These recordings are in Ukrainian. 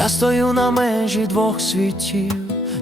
Я стою на межі двох світів,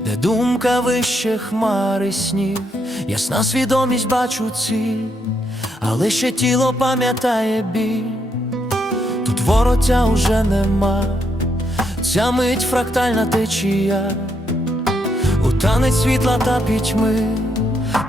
де думка вище хмари снів, ясна свідомість бачу ціль, але ще тіло пам'ятає біль. Тут вороття уже нема, ця мить фрактальна течія, у танець світла та пітьми,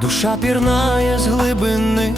душа пірнає з глибини.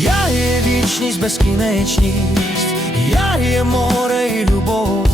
Я є вічність, безкінечність, я є море і любов,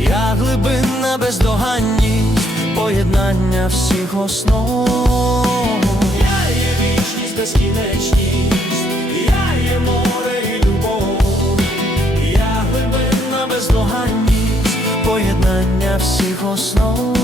я глибинна бездоганність, поєднання всіх основ. Я є вічність, безкінечність, я є море і любов, я глибинна бездоганність, поєднання всіх основ.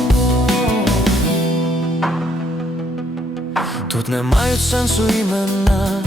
Тут не мають сенсу імена,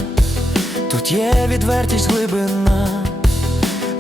тут є відвертість глибина,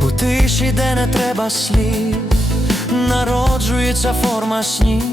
у тиші, де не треба слів, народжується форма снів.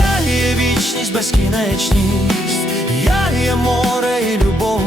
Я є вічність, безкінечність, я є море і любов,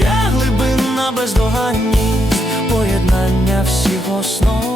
я глибинна бездоганність, поєднання всіх основ.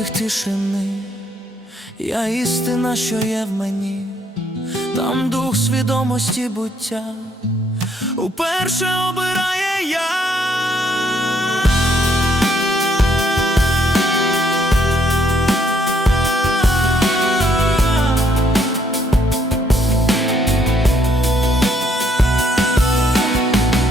Подих тишини, я істина, що є в мені, там дух свідомості буття, уперше обирає я.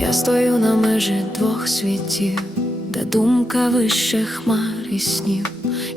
Я стою на межі двох світів, де думка вище хмар і снів.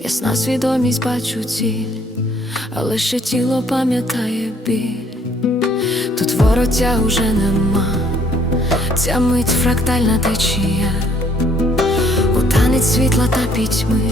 Ясна свідомість бачу ціль, але ще тіло пам'ятає біль. Тут вороття уже нема, ця мить фрактальна течія, у танець світла та пітьми,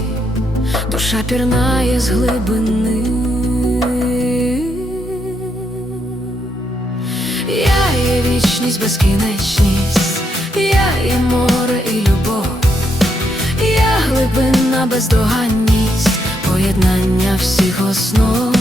душа пірнає з глибини. Вічність, безкінечність, я є море і любов, я глибинна бездоганність, поєднання всіх основ.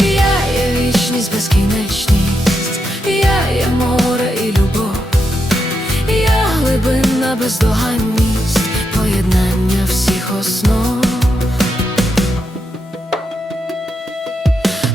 Я є вічність, безкінечність, я є море і любов, я глибинна бездоганність, поєднання всіх основ.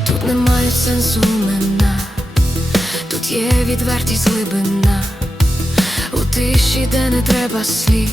Тут немає сенсу є відвертість глибина, у тиші, де не треба слів,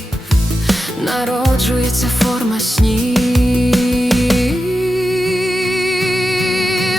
народжується форма снів.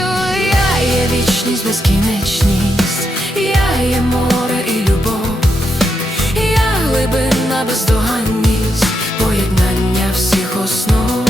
Ой, Я є вічність, безкінечність, я є море і любов, я глибина бездоганність, поєднання всіх основ.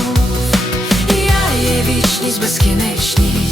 Я є вічність, безкінечність,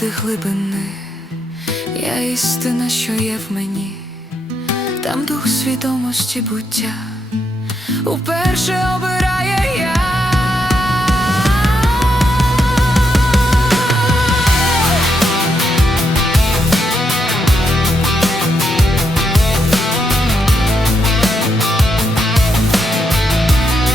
Це глибини, я істина, що є в мені, там дух свідомості буття, уперше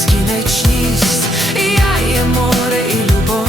безкінечність, я є море і любов,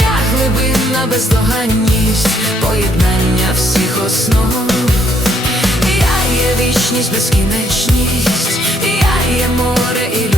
я глибина бездоганність, поєднання всіх основ, я є вічність, безкінечність, я є море і любов.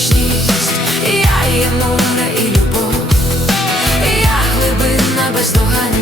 вічність, я є море і любов, я глибина бездогання.